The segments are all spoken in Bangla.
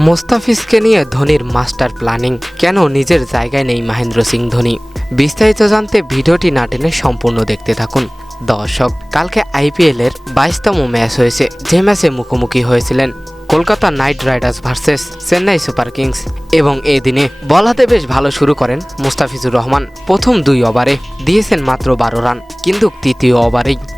মোস্তাফিজকে নিয়ে ধোনির মাস্টার প্ল্যানিং। কেন নিজের জায়গায় নেই মহেন্দ্র সিং ধোনি? বিস্তারিত জানতে ভিডিওটি না টেনে সম্পূর্ণ দেখতে থাকুন। দর্শক, কালকে আইপিএল এর বাইশতম ম্যাচ হয়েছে, যে ম্যাচে মুখোমুখি হয়েছিলেন Kolkata Knight Riders versus Chennai Super Kings. এবং এই দিনে বল হাতে বেশ ভালো শুরু করেন মুস্তাফিজুর রহমান। প্রথম দুই ওভারে দিয়েছেন মাত্র বারো রান, কিন্তু তৃতীয় ওভারেই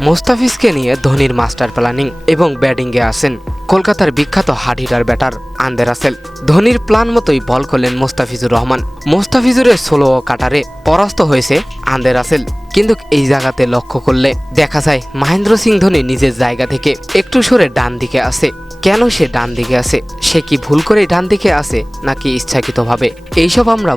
মুস্তাফিজকে নিয়ে ধোনির মাস্টার প্ল্যানিং এবং ব্যাটিংয়ে আসেন কলকাতার বিখ্যাত hard hitter batter Andre Russell ধোনির প্ল্যান মতোই বল করলেন মোস্তাফিজুর রহমান। মোস্তাফিজুরের ষোলো কাটারে পরাস্ত হয়েছে আন্দে রাসেল। কিন্তু এই জায়গাতে লক্ষ্য করলে দেখা যায় মহেন্দ্র সিং ধোনি নিজের জায়গা থেকে একটু সরে ডান দিকে আসে কেন সে ডান দিকে আসে সে কি ভুল করে ডান দিকে আসে নাকি ইচ্ছাকৃতভাবে? এইসব আমরা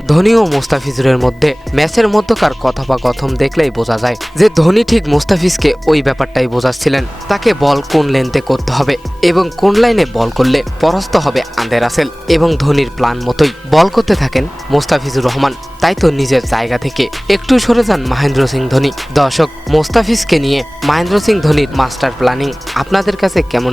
ধোনি ও মোস্তাফিজুরের মধ্যে ম্যাচের মধ্যকার কথোপকথন দেখলেই বোঝা যায় যে ধোনি ঠিক মোস্তাফিজকে ওই ব্যাপারটাই বোঝাচ্ছিলেন। তাকে বল কোন লেন্থে করতে হবে এবং কোন লাইনে বল করলে পরাস্ত হবে আন্দে রাসেল এবং ধোনির প্ল্যান মতোই বল করতে থাকেন মোস্তাফিজুর রহমান। তাই তো নিজের জায়গা থেকে একটু সরে যান মহেন্দ্র সিং ধোনি দর্শক, মোস্তাফিজকে নিয়ে মহেন্দ্র সিং ধোনির মাস্টার প্ল্যানিং আপনাদের কাছে কেমন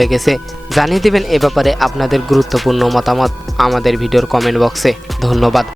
লেগেছে জানিয়ে দেবেন এ ব্যাপারে আপনাদের গুরুত্বপূর্ণ মতামত আমাদের ভিডিওর কমেন্ট বক্সে। ধন্যবাদ।